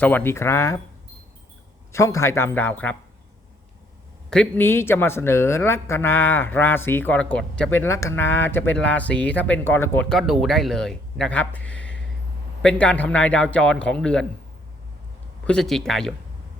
สวัสดีครับ ช่องถ่ายตามดาวครับ คลิปนี้จะมาเสนอลัคนาราศีกรกฎจะเป็นลัคนาจะเป็นราศีถ้าเป็นกรกฎก็ดูได้เลยนะครับ เป็นการทำนายดาวจรของเดือน พฤศจิกายน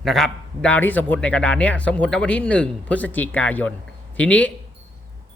นะครับ ดาวที่สมพลในกระดานเนี้ยสมพลในวันที่ 1 พฤศจิกายน ทีนี้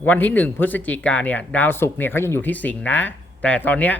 วันที่ 1 พฤศจิกาเนี่ยดาวศุกร์เนี่ยเขายังอยู่ที่สิงห์นะ แต่ตอนเนี้ย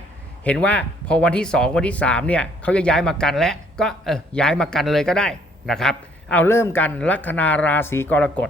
เห็นว่าพอวันที่ 2 วันที่3เนี่ยเขาจะย้ายมากันแล้วก็เออย้ายมากันเลยก็ได้นะครับ เอาเริ่มกันลัคนาราศีกรกฎ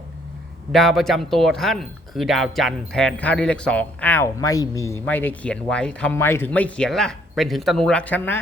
ดาวประจำตัวท่านคือดาวจันทร์แทนค่าด้วยเลขสองอ้าวไม่มีไม่ได้เขียนไว้ทำไมถึงไม่เขียนล่ะ เป็นถึงตนุรักษ์ชั้นนะ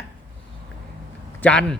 จันทร์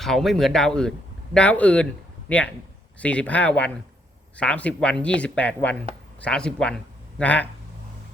เขาไม่เหมือนดาวอื่น ดาวอื่นเนี่ย45 วัน 30 วัน 28 วัน 30 วันนะฮะ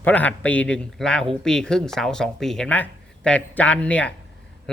พระรหัสปีหนึ่งราหูปีครึ่งเสาสองปีเห็นไหมแต่จันเนี่ย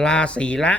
ราศีละ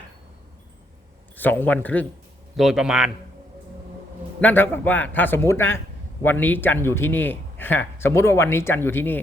สองวันครึ่งโดยประมาณ นั่นเท่ากับว่าถ้าสมมตินะ วันนี้จันอยู่ที่นี่สมมุติว่าวันนี้จันอยู่ที่นี่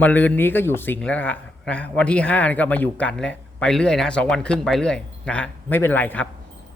มาลืนนี้ก็อยู่สิงห์แล้วละนะวันที่ห้านี่ก็มาอยู่กันแล้วไปเรื่อยนะสองวันครึ่งไปเรื่อยนะฮะไม่เป็นไรครับ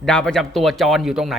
ดาวประจำตัวจรอยู่ตรงไหน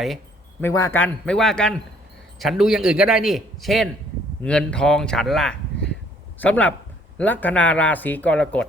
ไม่ว่ากันไม่ว่ากัน ฉันดูอย่างอื่นก็ได้นี่ เช่น เงินทองฉันล่ะสำหรับลัคนาราศีกรกฎ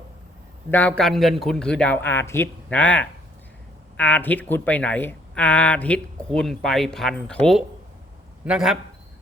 ดาวการเงินคุณคือดาวอาทิตย์นะ อาทิตย์คุณไปไหน อาทิตย์คุณไปพันธุนะครับ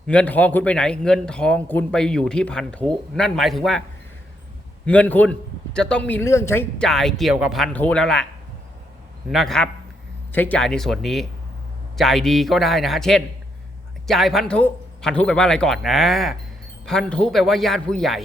เงินทองคุณไปไหน เงินทองคุณไปอยู่ที่พันธุ นั่นหมายถึงว่า เงินคุณจะต้องมีเรื่องใช้จ่ายเกี่ยวกับพันธุแล้วล่ะนะครับ ใช้จ่ายในส่วนนี้ จ่ายดีก็ได้นะฮะเช่น จ่ายพันธุ พันธุแปลว่าอะไรก่อนนะ พันธุแปลว่าญาติผู้ใหญ่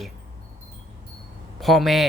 พ่อแม่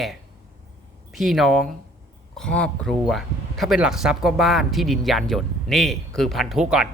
พี่น้อง ครอบครัว ถ้าเป็นหลักทรัพย์ก็บ้านที่ดินยานยนต์ นี่คือพันธุก่อน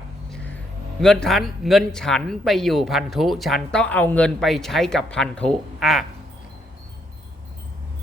เงินทันเงินฉันไปอยู่พันธุ ฉันต้องเอาเงินไปใช้กับพันธุอะ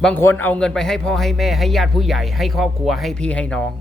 บางคนเอาเงินไปให้พ่อให้แม่ให้ญาติผู้ใหญ่ ให้ครอบครัวให้พี่ให้น้อง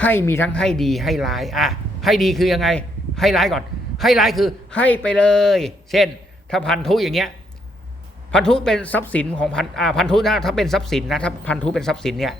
ให้มีทั้งให้ดีให้ร้ายอะให้ดีคือยังไง ให้ร้ายก่อน ให้ร้ายคือให้ไปเลย เช่น ถ้าพันธุอย่างเงี้ยพันธุเป็นทรัพย์สินของพันอ่าพันธุนะถ้าเป็นทรัพย์สินนะถ้าพันธุเป็นทรัพย์สินเนี่ย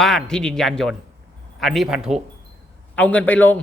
บ้านที่ดินยานยนต์ อันนี้พันธุ เอาเงินไปลง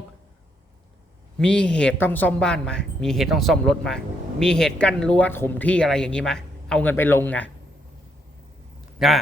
มีเหตุต้องซ่อมบ้านมา มีเหตุต้องซ่อมรถมา มีเหตุกั้นรั้วถมที่อะไรอย่างนี้มาเอาเงินไปลงไงนะ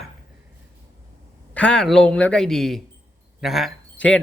ถ้าลงแล้วได้ดีนะฮะเช่น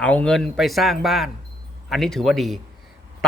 เอาเงินไปสร้างบ้าน อันนี้ถือว่าดี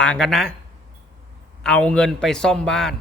ต่างกันนะ เอาเงินไปซ่อมบ้าน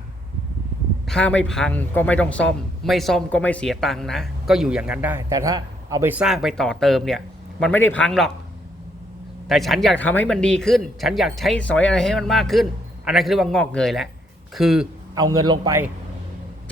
ถ้าไม่พังก็ไม่ต้องซ่อม ไม่ซ่อมก็ไม่เสียตังค์นะ ก็อยู่อย่างนั้นได้ แต่ถ้าเอาไปสร้างไปต่อเติมเนี่ย มันไม่ได้พังหรอก แต่ฉันอยากทำให้มันดีขึ้น ฉันอยากใช้สอยอะไรให้มันมากขึ้น อันนั้นเรียกว่างอกเงยแล้วคือเอาเงินลงไป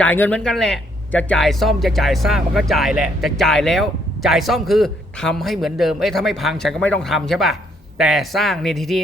จ่ายเงินเหมือนกันแหละ จะจ่ายซ่อมจะจ่ายสร้างมันก็จ่ายแหละ จะจ่ายแล้ว จ่ายซ่อมคือทำให้เหมือนเดิม เอ้ยถ้าไม่พังฉันก็ไม่ต้องทำใช่ปะ แต่สร้างในทีนี้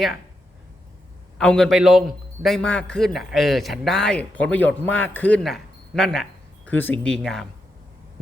เอาเงินไปลงได้มากขึ้นอะ เออ ฉันได้ผลประโยชน์มากขึ้นน่ะ นั่นน่ะ คือสิ่งดีงาม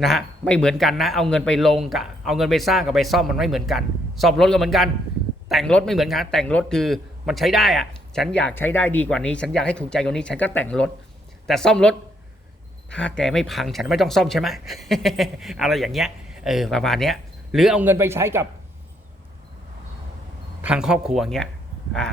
นะฮะไม่เหมือนกันนะ เอาเงินไปลงกับเอาเงินไปสร้างกับไปซ่อมมันไม่เหมือนกันซ่อมรถก็เหมือนกัน แต่งรถไม่เหมือนกัน แต่งรถคือมันใช้ได้อะ ฉันอยากใช้ได้ดีกว่านี้ ฉันอยากให้ถูกใจกว่านี้ ฉันก็แต่งรถ แต่ซ่อมรถ ถ้าแกไม่พังฉันไม่ต้องซ่อมใช่ไหมอะไรอย่างเงี้ย เออประมาณเนี้ย หรือเอาเงินไปใช้กับ ทางครอบครัวเงี้ยอ่า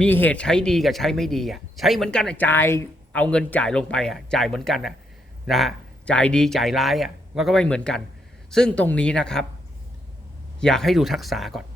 มีเหตุใช้ดีกับใช้ไม่ดีอะใช้เหมือนกันอะจ่ายเอาเงินจ่ายลงไปอะจ่ายเหมือนกันอะนะฮะจ่ายดีจ่ายร้ายอะมันก็ไม่เหมือนกัน ซึ่งตรงนี้นะครับ อยากให้ดูทักษะก่อน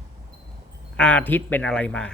อาทิตย์เป็นอะไรมา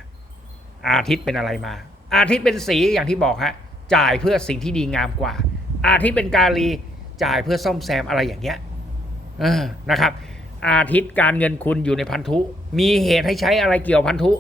อาทิตย์เป็นอะไรมา อาทิตย์เป็นสีอย่างที่บอกฮะจ่ายเพื่อสิ่งที่ดีงามกว่า อาทิตย์เป็นกาลีจ่ายเพื่อซ่อมแซมอะไรอย่างเงี้ยนะครับ อาทิตย์การเงินคุณอยู่ในพันธุ มีเหตุให้ใช้อะไรเกี่ยวพันธุ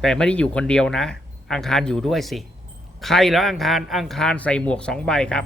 แต่ไม่ได้อยู่คนเดียวนะ อังคารอยู่ด้วยสิ ใครแล้วอังคารอังคารใส่หมวกสองใบครับ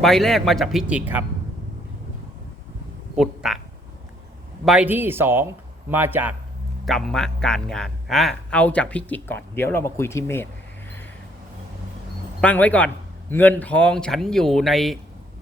ใบแรกมาจากพิจิกครับ ปุตตะ ใบที่สองมาจากกรรมะการงานอะเอาจากพิจิกก่อน เดี๋ยวเรามาคุยที่เมษตั้งไว้ก่อน เงินทองฉันอยู่ใน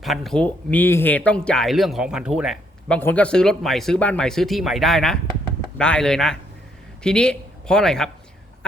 พันธุ มีเหตุต้องจ่ายเรื่องของพันธุแหละ บางคนก็ซื้อรถใหม่ซื้อบ้านใหม่ซื้อที่ใหม่ได้นะ ได้เลยนะ ทีนี้เพราะอะไรครับ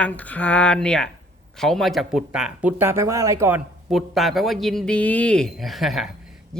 อังคารเนี่ยเขามาจากปุตตะ ปุตตะแปลว่าอะไรก่อน ปุตตะแปลว่ายินดี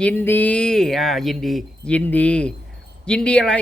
ยินดีอ่ายินดี ยินดี ยินดีอะไร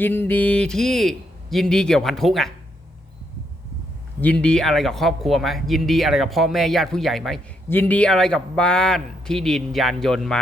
ยินดีที่ยินดีเกี่ยวพันธุกอะยินดีอะไรกับครอบครัวไหมยินดีอะไรกับพ่อแม่ญาติผู้ใหญ่ไหมยินดีอะไรกับบ้านที่ดินยานยนต์ไหม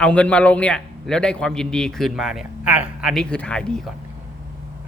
เอาเงินมาลงเนี่ย แล้วได้ความยินดีคืนมาเนี่ยอะอันนี้คือถ่ายดีก่อน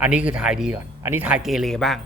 อันนี้คือถ่ายดีก่อน อันนี้ถ่ายเกเรบ้าง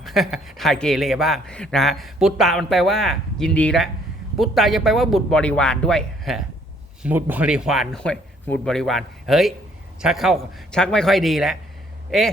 ถ่ายเกเรบ้างนะฮะปุตตะมันแปลว่า ยินดีแล้วปุตตะยังแปลว่าบุตรบริวารด้วยฮะบุตรบริวารด้วยบุตรบริวารเฮ้ย ชักเข้าชักไม่ค่อยดีแล้วเอ๊ะ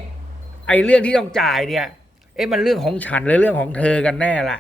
ไอเรื่องที่ต้องจ่ายเนี่ย เอ๊ะมันเรื่องของฉันหรือเรื่องของเธอกันแน่ล่ะ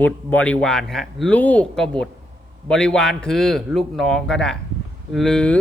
บุตรบริวารฮะ ลูกก็บุตรบริวารคือลูกน้องก็ได้ หรือ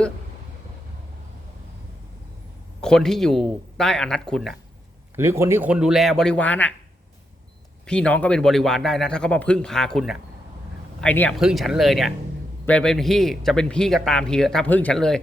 คนที่อยู่ใต้อนัตคุณน่ะหรือคนที่คนดูแลบริวารน่ะพี่น้องก็เป็นบริวารได้นะ ถ้าเขามาพึ่งพาคุณน่ะไอเนี่ยพึ่งฉันเลยเนี่ยเป็นเป็นพี่จะเป็นพี่ก็ตามทีถ้าพึ่งฉันเลย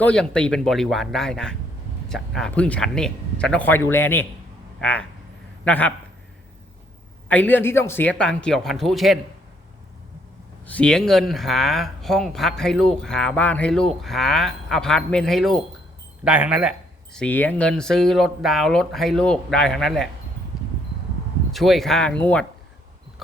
ก็ยังตีเป็นบริวารได้นะจะอ่าพึ่งฉันนี่ฉันต้องคอยดูแลนี่อ่านะครับ ไอเรื่องที่ต้องเสียตังเกี่ยวพันธุเช่น เสียเงินหาห้องพักให้ลูก หาบ้านให้ลูก หาอพาร์ตเมนต์ให้ลูก ได้ทั้งนั้นแหละ เสียเงินซื้อรถดาวรถให้ลูกได้ทั้งนั้นแหละ ช่วยค่างวด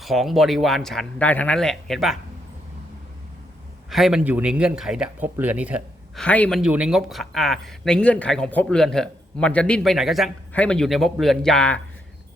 ของบริวารฉันได้ทั้งนั้นแหละ เห็นปะให้มันอยู่ในเงื่อนไขดะภพเรือนนี้เถอะ ให้มันอยู่ในงบขอ่าในเงื่อนไขของภพเรือนเถอะ มันจะดิ้นไปไหนก็ช่างให้มันอยู่ในภพเรือนยา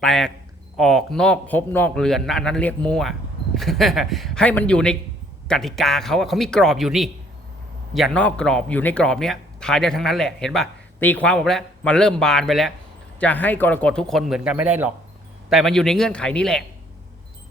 แตกออกนอกภพนอกเรือนนะอันนั้นเรียกมั่ว ให้มันอยู่ในกติกาเขาเขามีกรอบอยู่นี่ อย่านอกกรอบอยู่ในกรอบเนี้ยทายได้ทั้งนั้นแหละเห็นปะตีความออกไปแล้วมันเริ่มบานไปแล้ว จะให้กรกฎทุกคนเหมือนกันไม่ได้หรอก แต่มันอยู่ในเงื่อนไขนี้แหละ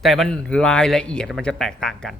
แต่มันรายละเอียดมันจะแตกต่างกัน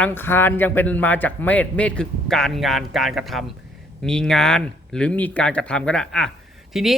อังคารยังเป็นมาจากเมษเมษคือการงานการกระทำมีงานหรือมีการกระทำก็ได้อะทีนี้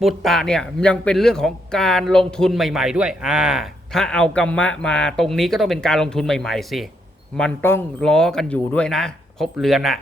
ปุตตะเนี่ยยังเป็นเรื่องของการลงทุนใหม่ ๆ ด้วย อ่า ถ้าเอากรรมะมาตรงนี้ก็ต้องเป็นการลงทุนใหม่ ๆ สิ มันต้องล้อกันอยู่ด้วยนะ พบเรือนนะ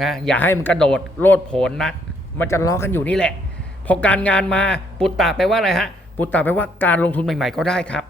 นะอย่าให้มันกระโดดโลดโผนนะ มันจะล้อกันอยู่นี่แหละ พอการงานมาปุตตะแปลว่าอะไรฮะ ปุตตะแปลว่าการลงทุนใหม่ ๆ ก็ได้ครับ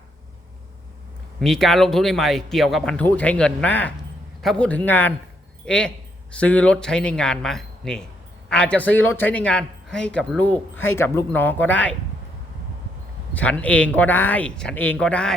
มีการลงทุนใหม่ๆเกี่ยวกับพันธุใช้เงินนะถ้าพูดถึงงาน เอ๊ะซื้อรถใช้ในงานมานี่ อาจจะซื้อรถใช้ในงาน ให้กับลูกให้กับลูกน้องก็ได้ ฉันเองก็ได้ ฉันเองก็ได้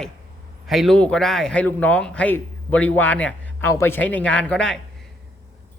ให้ลูกก็ได้ ให้ลูกน้อง ให้บริวารเนี่ย เอาไปใช้ในงานก็ได้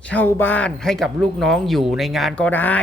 เช่าบ้านให้กับลูกน้องอยู่ในงานก็ได้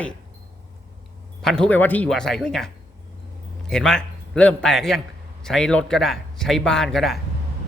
พันธุแปลว่าที่อยู่อาศัยด้วยไงเห็นไหมเริ่มแตกยังใช้รถก็ได้ ใช้บ้านก็ได้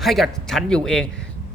ให้กับฉันอยู่เอง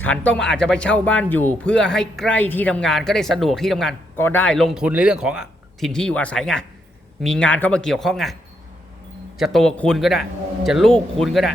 ฉันต้องอาจจะไปเช่าบ้านอยู่ เพื่อให้ใกล้ที่ทำงานก็ได้สะดวกที่ทำงานก็ได้ลงทุนในเรื่องของ ถิ่นที่อยู่อาศัยไงมีงานเข้ามาเกี่ยวข้องไงจะตัวคุณก็ได้ จะลูกคุณก็ได้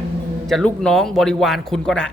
จะลูกน้องบริวารคุณก็ได้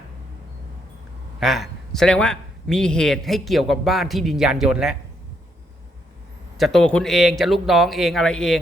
อ่าแสดงว่ามีเหตุให้เกี่ยวกับบ้านที่ดินยานยนต์แล้วจะตัวคุณเองจะลูกน้องเองอะไรเอง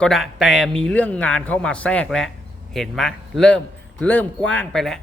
ก็ได้แต่มีเรื่องงานเข้ามาแทรกแล้วเห็นไหมเริ่มเริ่มกว้างไปแล้ว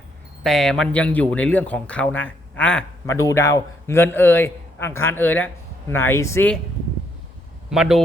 แต่มันยังอยู่ในเรื่องของเขานะอะมาดูดาวเงินเอ่ยอังคารเอ่ยแล้วไหนซิ มาดู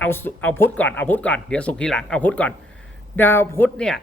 เอาเอาพุธก่อนเอาพุธก่อนเดี๋ยวสุกร์ทีหลังเอาพุธก่อน ดาวพุธเนี่ย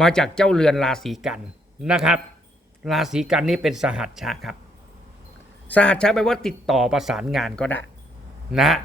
มาจากเจ้าเรือนราศีกันนะครับ ราศีกันนี่เป็นสหัชชะครับ สหัชชะแปลว่าติดต่อประสานงานก็ได้นะ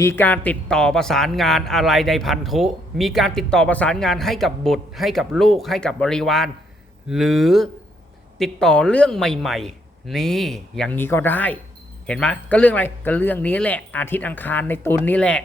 มีการติดต่อประสานงานอะไรในพันธุ มีการติดต่อประสานงานให้กับบุตร ให้กับลูกให้กับบริวาร หรือติดต่อเรื่องใหม่ ๆ นี่อย่างนี้ก็ได้ ห็นไหมก็เรื่องอะไรก็เรื่องนี้แหละ อาทิตย์อังคารในตุลนี้แหละ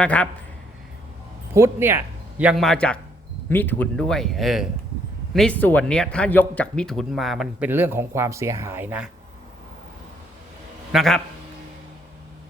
นะครับ พุธเนี่ยยังมาจากมิถุนด้วยเออในส่วนเนี้ยถ้ายกจากมิถุนมามันเป็นเรื่องของความเสียหายนะนะครับ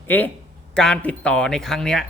เอ๊ะการติดต่อในครั้งเนี้ย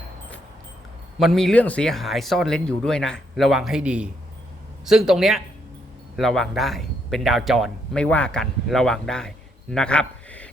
มันมีเรื่องเสียหายซ่อนเล้นอยู่ด้วยนะ ระวังให้ดี ซึ่งตรงเนี้ยระวังได้เป็นดาวจรไม่ว่ากันระวังได้นะครับ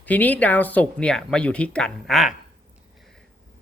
ทีนี้ดาวศุกร์เนี่ยมาอยู่ที่กันอะ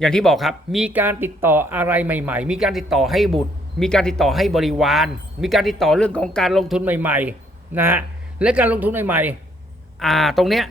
อย่างที่บอกครับ มีการติดต่ออะไรใหม่ ๆ มีการติดต่อให้บุตร มีการติดต่อให้บริวาร มีการติดต่อเรื่องของการลงทุนใหม่ ๆ นะฮะ และการลงทุนใหม่ๆ อ่า ตรงเนี้ย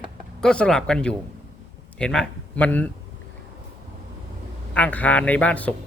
ก็สลับกันอยู่ เห็นไหมมันอังคารในบ้านศุกร์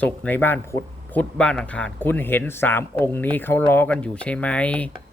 ศุกร์ในบ้านพุธ พุธบ้านอังคาร คุณเห็นสามองค์นี้เขาล้อกันอยู่ใช่ไหม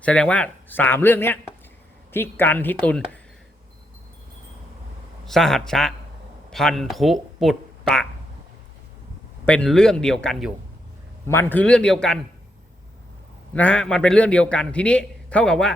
แสดงว่าสามเรื่องเนี้ยที่กันที่ตุล สหัชชะ พันธุปุตตะ เป็นเรื่องเดียวกันอยู่ มันคือเรื่องเดียวกันนะฮะมันเป็นเรื่องเดียวกันทีนี้เท่ากับว่า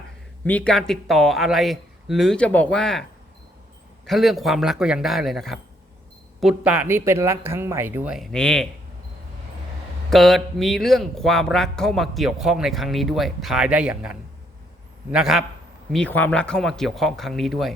มีการติดต่ออะไร หรือจะบอกว่าถ้าเรื่องความรักก็ยังได้เลยนะครับ ปุตตะนี่เป็นรักครั้งใหม่ด้วยนี่เกิดมีเรื่องความรักเข้ามาเกี่ยวข้องในครั้งนี้ด้วยทายได้อย่างนั้นนะครับ มีความรักเข้ามาเกี่ยวข้องครั้งนี้ด้วย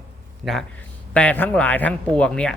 นะ แต่ทั้งหลายทั้งปวงเนี่ย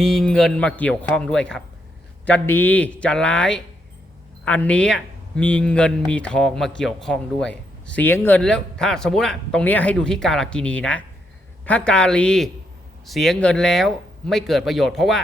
มีเงินมาเกี่ยวข้องด้วยครับ จะดีจะร้าย อันนี้มีเงินมีทองมาเกี่ยวข้องด้วย เสียเงินแล้วถ้าสมมติว่าตรงนี้ให้ดูที่กาลากินีนะ ถ้ากาลีเสียเงินแล้วไม่เกิดประโยชน์ เพราะว่า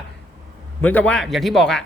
เหมือนกับว่าอย่างที่บอกอะ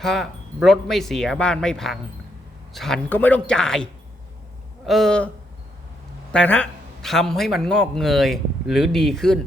ถ้ารถไม่เสียบ้านไม่พัง ฉันก็ไม่ต้องจ่าย เออ แต่ถ้า ทำให้มันงอกเงยหรือดีขึ้น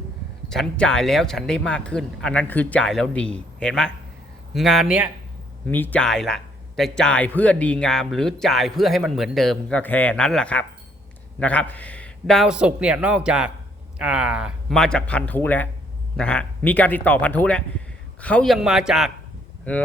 ฉันจ่ายแล้วฉันได้มากขึ้น อันนั้นคือจ่ายแล้วดีเห็นไหมงานเนี้ยมีจ่ายละแต่จ่ายเพื่อดีงามหรือจ่ายเพื่อให้มันเหมือนเดิมก็แค่นั้นแหละครับนะครับ ดาวศุกร์เนี่ยนอกจากามาจากพันธุแล้วนะฮะมีการติดต่อพันธุแล้วเขายังมาจาก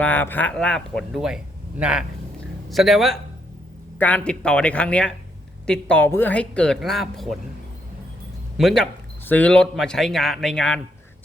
ลาภะลาผลด้วยนะแสดงว่าการติดต่อในครั้งนี้ติดต่อเพื่อให้เกิดลาผล เหมือนกับซื้อรถมาใช้งานในงาน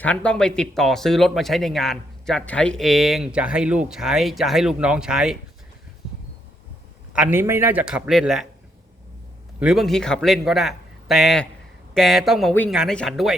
ฉันต้องไปติดต่อซื้อรถมาใช้ในงาน จะใช้เองจะให้ลูกใช้ จะให้ลูกน้องใช้ อันนี้ไม่น่าจะขับเล่นแล้วหรือบางทีขับเล่นก็ได้ แต่แกต้องมาวิ่งงานให้ฉันด้วย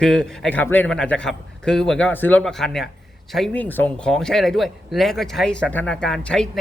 คือไอ้ขับเล่นมันอาจจะขับ คือเหมือนกับซื้อรถมาคันเนี่ยใช้วิ่งส่งของใช้อะไรด้วย และก็ใช้สันทนาการใช้ใน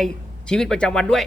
ชีวิตประจำวันด้วย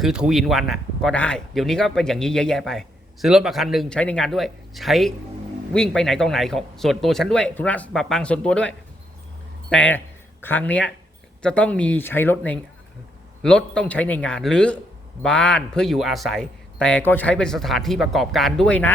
คือทูอินวันอะ ก็ได้ เดี๋ยวนี้ก็เป็นอย่างนี้เยอะแยะไป ซื้อรถมาคันหนึ่งใช้ในงานด้วย ใช้วิ่งไปไหนตรงไหนของส่วนตัวฉันด้วยธุระปะปังส่วนตัวด้วย แต่ครั้งเนี้ยจะต้องมีใช้รถในรถต้องใช้ในงานหรือบ้านเพื่ออยู่อาศัย แต่ก็ใช้เป็นสถานที่ประกอบการด้วยนะ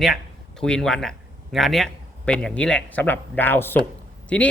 เนี่ยทูอินวันอะงานเนี้ยเป็นอย่างนี้แหละสำหรับดาวศุกร์ทีนี้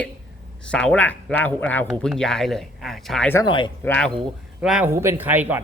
เสาล่ะราหูราหูเพิ่งย้ายเลยอ่าฉายซะหน่อยราหูราหูเป็นใครก่อน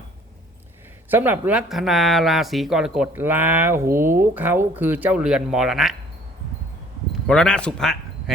สำหรับลัคนาราศีกรกฎราหูเขาคือเจ้าเรือนมรณะ มรณะสุภะแหม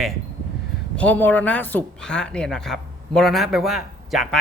พอมรณะสุภะเนี่ยนะครับ มรณะแปลว่าจากไป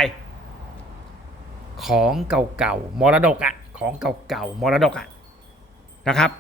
ของเก่าๆมรดกอะของเก่าๆมรดกอะนะครับ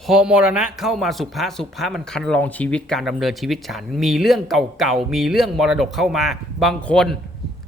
พอมรณะเข้ามาสุภาสุภามันคันลองชีวิตการดำเนินชีวิตฉัน มีเรื่องเก่าๆมีเรื่องมรดกเข้ามา บางคน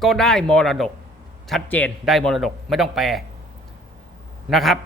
ก็ได้มรดก ชัดเจนได้มรดกไม่ต้องแปลนะครับ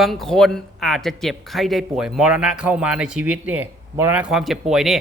บางคนอาจจะเจ็บไข้ได้ป่วย มรณะเข้ามาในชีวิตนี่มรณะความเจ็บป่วยนี่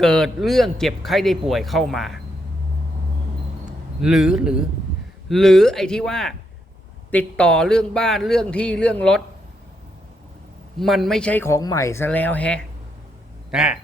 เกิดเรื่องเจ็บไข้ได้ป่วยเข้ามา หรือหรือ หรือไอ้ที่ว่า ติดต่อเรื่องบ้านเรื่องที่เรื่องรถ มันไม่ใช่ของใหม่ซะแล้วแฮะนะ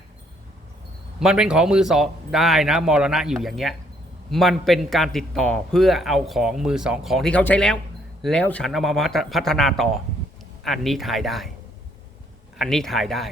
มันเป็นของมือสองได้นะมรณะอยู่อย่างเงี้ย มันเป็นการติดต่อเพื่อเอาของมือสองของที่เขาใช้แล้ว แล้วฉันเอามาพัฒนาต่อ อันนี้ถ่ายได้ อันนี้ถ่ายได้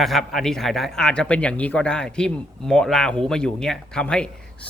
นะครับ อันนี้ถ่ายได้อาจจะเป็นอย่างนี้ก็ได้ ที่เหมาะลาหูมาอยู่เงี้ยทำให้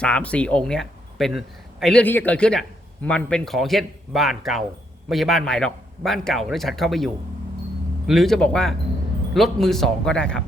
สามสี่องค์เนี้ยเป็นไอ้เรื่องที่จะเกิดขึ้นอะมันเป็นของเช่นบ้านเก่า ไม่ใช่บ้านใหม่หรอก บ้านเก่าแล้วฉันเข้าไปอยู่ หรือจะบอกว่า รถมือสองก็ได้ครับ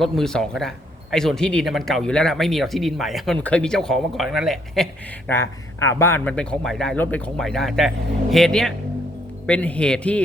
รถมือสองก็ได้ อ้ส่วนที่ดินนะมันเก่าอยู่แล้วนะไม่มีหรอกที่ดินใหม่ มันเคยมีเจ้าของมาก่อนนั้นแหละนะอ่าบ้านมันเป็นของใหม่ได้รถเป็นของใหม่ได้ แต่เหตุเนี้ยเป็นเหตุที่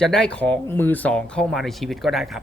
จะได้ของมือสองเข้ามาในชีวิตก็ได้ครับ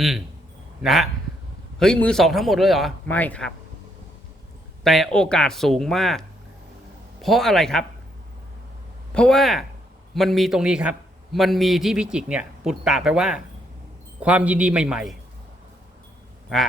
อืมนะฮะเฮ้ยมือสองทั้งหมดเลยเหรอ ไม่ครับ แต่โอกาสสูงมาก เพราะอะไรครับ เพราะว่ามันมีตรงนี้ครับ มันมีที่พิจิกเนี่ย ปุตตะแปลว่า ความยินดีใหม่ ๆ อ่า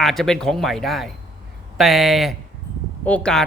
อาจจะเป็นของใหม่ได้ แต่โอกาส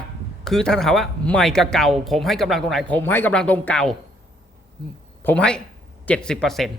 คือถ้าถามว่าใหม่กับเก่า ผมให้กำลังตรงไหน ผมให้กำลังตรงเก่า ผมให้เจ็ดสิบเปอร์เซ็นต์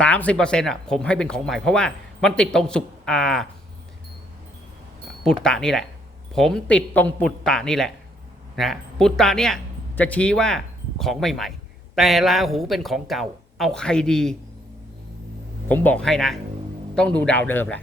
สามสิบเปอร์เซ็นต์อะผมให้เป็นของใหม่ เพราะว่ามันติดตรงสุปอ่าปุตตะนี่แหละ ผมติดตรงปุตตะนี่แหละนะปุตตะเนี่ยจะชี้ว่าของใหม่ๆแต่ราหูเป็นของเก่า เอาใครดี ผมบอกให้นะ ต้องดูดาวเดิมแหละ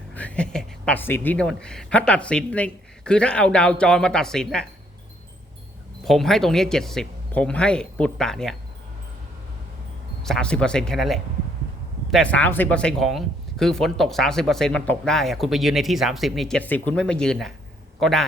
ตัดสินที่โน่นถ้าตัดสินในคือถ้าเอาดาวจรมาตัดสินนะผมให้ตรงนี้เจ็ดสิบผมให้ปุตตะเนี่ยสามสิบเปอร์เซ็นแค่นั้นแหละ แต่สามสิบเปอร์เซ็นของคือฝนตกสามสิบเปอร์เซ็นมันตกได้อะคุณไปยืนในที่สามสิบนี่เจ็ดสิบคุณไม่มายืนอะ ก็ได้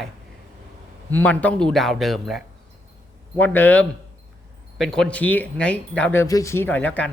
มันต้องดูดาวเดิมแล้วว่าเดิมเป็นคนชี้ไงดาวเดิมช่วยชี้หน่อยแล้วกัน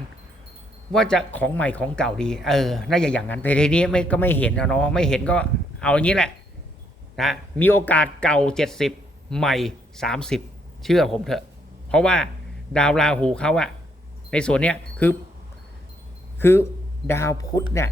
ว่าจะของใหม่ของเก่าดี เออ น่าจะอย่างนั้นแต่ทีนี้ไม่ก็ไม่เห็นนะเนาะไม่เห็นก็เอาอย่างนี้แหละนะมีโอกาสเก่าเจ็ดสิบใหม่สามสิบเชื่อผมเถอะ เพราะว่าดาวราหูเขาอะในส่วนเนี้ยคือคือดาวพุธเนี่ย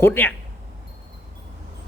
พุธเนี่ย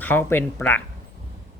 เขาเป็นประ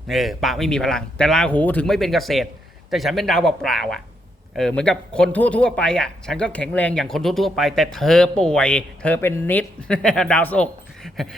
เออปะไม่มีพลัง แต่ราหูถึงไม่เป็นเกษตร แต่ฉันเป็นดาวเปล่าๆอะ เออเหมือนกับคนทั่วๆไปอะ ฉันก็แข็งแรงอย่างคนทั่วๆไป แต่เธอป่วย เธอเป็นนิดดาวศุกร์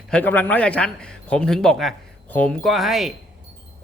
เธอกำลังน้อยกว่าฉัน ผมถึงบอกอะผมก็ให้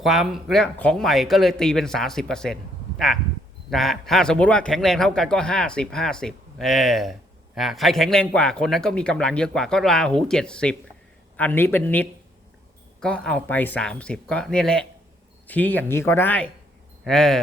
ความเรียกของใหม่ก็เลยตีเป็น 30%อะนะฮะถ้าสมมุติว่าแข็งแรงเท่ากันก็ 50 50 เอออะใครแข็งแรงกว่าคนนั้นก็มีกำลังเยอะกว่าก็ราหู 70 อันนี้เป็นนิด ก็เอาไป 30 ก็เนี่ยแหละชี้อย่างนี้ก็ได้ เออ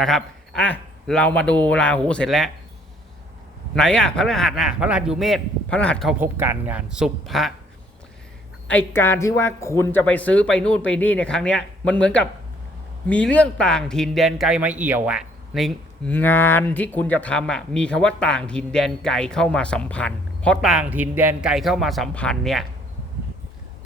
นะครับอะ เรามาดูราหูเสร็จแล้ว ไหนอะพระรหัสอะพระรหัสอยู่เมษพระรหัสเขาพบการงาน สุภะไอการที่ว่าคุณจะไปซื้อไปนู่นไปนี่ในครั้งเนี้ย มันเหมือนกับมีเรื่องต่างถิ่นแดนไกลมาเอี่ยวอะในงานที่คุณจะทำอะมีคำว่าต่างถิ่นแดนไกลเข้ามาสัมพันธ์ เพราะต่างถิ่นแดนไกลเข้ามาสัมพันธ์เนี่ย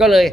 ก็เลย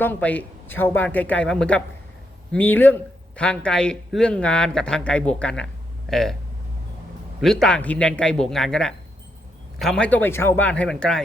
ต้องไปเช่าบ้านใกล้ๆมาเหมือนกับ มีเรื่องทางไกลเรื่องงานกับทางไกลบวกกันอะ เออหรือต่างถิ่นแดนไกลบวกงานก็ได้ทำให้ต้องไปเช่าบ้านให้มันใกล้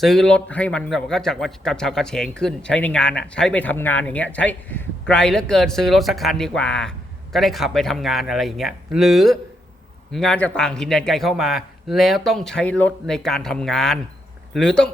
ซื้อรถให้มันแบบก็จากว่ากับชาวกระเฉงขึ้น ใช้ในงานอะใช้ไปทำงานอย่างเงี้ย ใช้ไกลเหลือเกินซื้อรถสักคันดีกว่า ก็ได้ขับไปทำงานอะไรอย่างเงี้ย หรืองานจากต่างถิ่นแดนไกลเข้ามา แล้วต้องใช้รถในการทำงาน หรือต้อง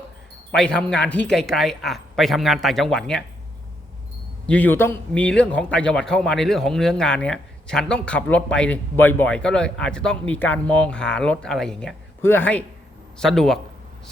ไปทำงานที่ไกลๆอะไปทำงานต่างจังหวัดเงี้ยอยู่ๆต้องมีเรื่องของต่างจังหวัดเข้ามาในเรื่องของเนื้องานเนี้ย ฉันต้องขับรถไปบ่อยๆ ก็เลยอาจจะต้องมีการมองหารถอะไรอย่างเงี้ยเพื่อให้สะดวก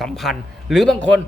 สัมพันธ์ หรือบางคน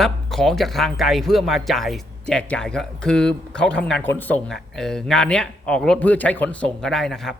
รับของจากทางไกลเพื่อมาจ่ายแจกจ่ายก็คือเขาทำงานขนส่งอะ่ะเอองานเนี้ยออกรถเพื่อใช้ขนส่งก็ได้นะครับ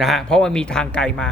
นะฮะเพราะว่ามีทางไกลมา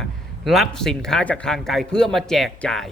รับสินค้าจากทางไกลเพื่อมาแจกจ่าย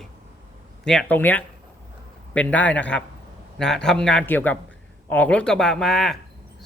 เนี่ยตรงเนี้ยเป็นได้นะครับนะฮะทำงานเกี่ยวกับออกรถกระบะมา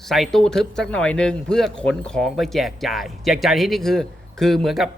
ใส่ตู้ทึบสักหน่อยหนึ่งเพื่อขนของไปแจกจ่าย แจกจ่ายที่นี่คือ คือเหมือนกับ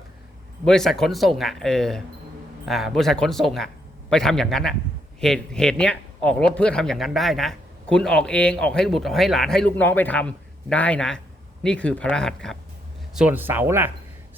บริษัทขนส่งอะ่ะเอออ่าบริษัทขนส่งอะ่ะ ไปทำอย่างนั้นอะ่ะเหตุเหตุเนี้ยออกรถเพื่อทำอย่างนั้นได้นะ คุณออกเองออกให้บุตรออกให้หลานให้ลูกน้องไปทำได้นะ นี่คือพระรหัสครับ ส่วนเสาล่ะ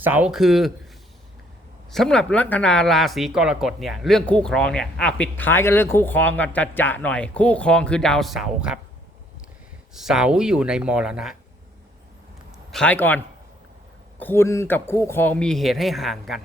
เสาคือสำหรับลัคนาราศีกรกฎเนี่ยเรื่องคู่ครองเนี่ยอะปิดท้ายกันเรื่องคู่ครองกันจะจะหน่อย คู่ครองคือดาวเสาครับ เสาอยู่ในมรณะ ท้ายก่อน คุณกับคู่ครองมีเหตุให้ห่างกัน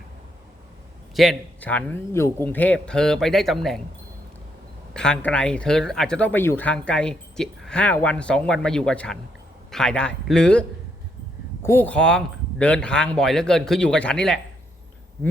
เช่น ฉันอยู่กรุงเทพเธอไปได้ตำแหน่ง ทางไกล เธออาจจะต้องไปอยู่ทางไกลห้าวันสองวันมาอยู่กับฉันถ่ายได้ หรือคู่ครองเดินทางบ่อยเหลือเกิน คืออยู่กับฉันนี่แหละ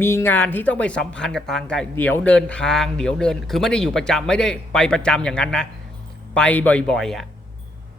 มีงานที่ต้องไปสัมพันธ์กับทางไกล เดี๋ยวเดินทาง เดี๋ยวเดิน คือไม่ได้อยู่ประจำไม่ได้ไปประจำอย่างนั้นนะ ไปบ่อยๆอะ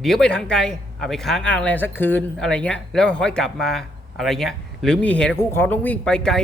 เดี๋ยวไปทางไกลเอาไปค้างอ้างแรงสักคืนอะไรเงี้ย แล้วค่อยกลับมาอะไรเงี้ย หรือมีเหตุคู่ครองต้องวิ่งไปไกล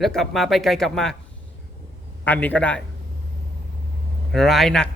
แล้วกลับมาไปไกลกลับมา อันนี้ก็ได้รายหนัก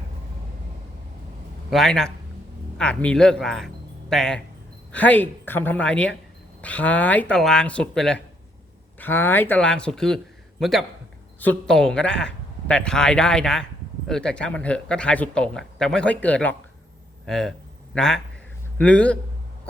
รายหนักอาจมีเลิกลา แต่ให้คำทำนายเนี้ยท้ายตารางสุดไปเลย ท้ายตารางสุดคือ เหมือนกับสุดโต่งก็ได้อะแต่ทายได้นะ เออแต่ช่างมันเถอะก็ทายสุดโต่งอะแต่ไม่ค่อยเกิดหรอก เออ นะฮะหรือ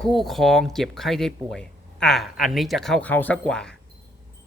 คู่ครองเจ็บไข้ได้ป่วย อ่า อันนี้จะเข้าเขาสักกว่า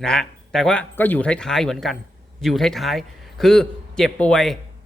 นะฮะแต่ว่าก็อยู่ท้ายๆเหมือนกัน อยู่ท้ายๆคือเจ็บป่วย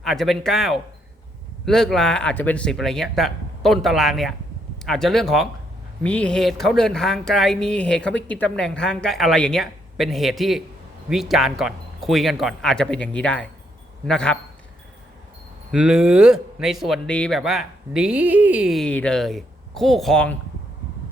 อาจจะเป็น 9 เลิกลาอาจจะเป็น 10 อะไรเงี้ย แต่ต้นตารางเนี่ย อาจจะเรื่องของมีเหตุเขาเดินทางไกล มีเหตุเขาไปกินตำแหน่งทางไกลอะไรอย่างเงี้ย เป็นเหตุที่วิจารณ์ก่อนคุยกันก่อน อาจจะเป็นอย่างนี้ได้นะครับ หรือในส่วนดีแบบว่า ดีเลย คู่ครอง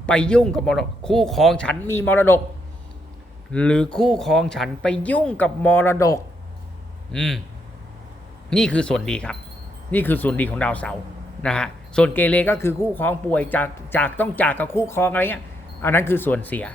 ไปยุ่งกับมรดก คู่ครองฉันมีมรดก หรือคู่ครองฉันไปยุ่งกับมรดก อืม นี่คือส่วนดีครับ นี่คือส่วนดีของดาวเสาร์นะฮะส่วนเกเรก็คือคู่ครองป่วยจากจากต้องจากกับคู่ครองอะไรเงี้ยอันนั้นคือส่วนเสีย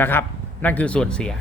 นะครับ นั่นคือส่วนเสีย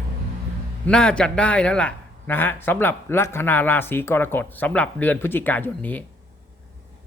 น่าจะได้แล้วล่ะ นะฮะสำหรับลัคนาราศีกรกฎสำหรับเดือนพฤศจิกายนนี้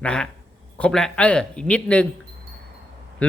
นะฮะครบแล้วเอออีกนิดนึง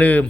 ลืม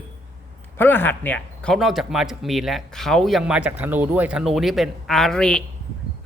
พระรหัสเนี่ยเขานอกจากมาจากมีนแล้วเขายังมาจากธนูด้วยธนูนี้เป็นอาริ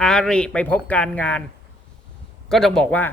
อาริไปพบการงาน ก็ต้องบอกว่า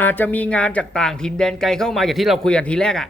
อาจจะมีงานจากต่างถิ่นแดนไกลเข้ามาอย่างที่เราคุยกันทีแรกอะ่ะ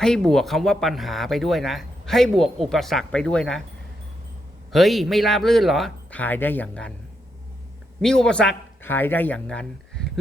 ให้บวกคำว่าปัญหาไปด้วยนะ ให้บวกอุปสรรคไปด้วยนะ เฮ้ยไม่ราบรื่นเหรอ ถ่ายได้อย่างนั้น มีอุปสรรคถ่ายได้อย่างนั้น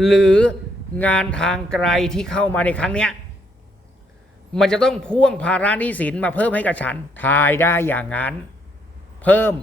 หรืองานทางไกลที่เข้ามาในครั้งเนี้ยมันจะต้องพ่วงภาระหนี้สินมาเพิ่มให้กับฉันถ่ายได้อย่างนั้น เพิ่ม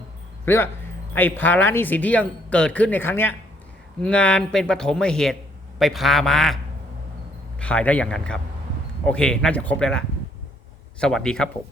เรียกว่าไอ้ภาระหนี้สินที่ยังเกิดขึ้นในครั้งเนี้ยงานเป็นปฐมเหตุไปพามา ถ่ายได้อย่างนั้นครับ โอเค น่าจะครบแล้วล่ะ สวัสดีครับผม